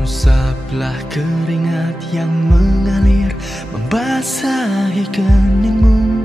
Usaplah keringat yang mengalir Membasahi keningmu.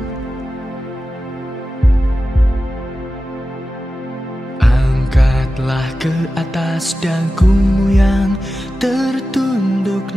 Angkatlah ke atas dagumu yang tertunduk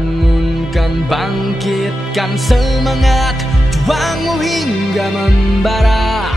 Bangunkan, bangkitkan semangat Juangmu hingga membara.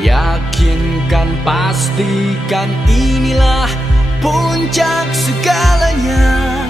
Yakinkan, pastikan inilah puncak segalanya.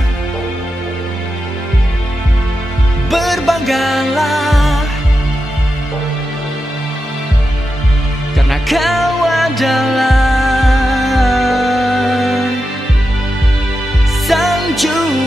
Berbanggalah. Karena kau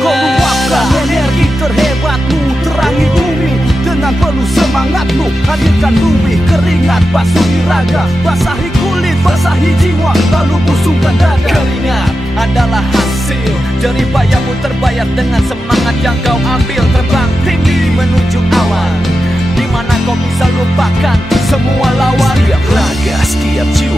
Kau luapkan energi terhebatmu Terangi bumi. Dengan penuh semangatmu Hadirkan bumi keringat. Basuhi raga Basahi kulit, basahi jiwa Lalu busungkan dada. Keringat adalah hasil Jerih payahmu terbayar dengan semangat yang kau ambil. Terbang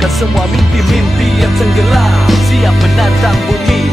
Tinggalkan semua mimpi-mimpi yang tenggelam. Siap menantang bumi.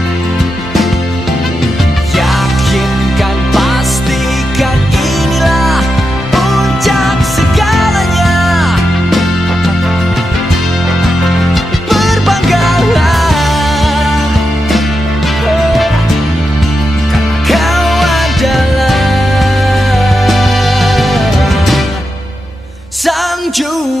就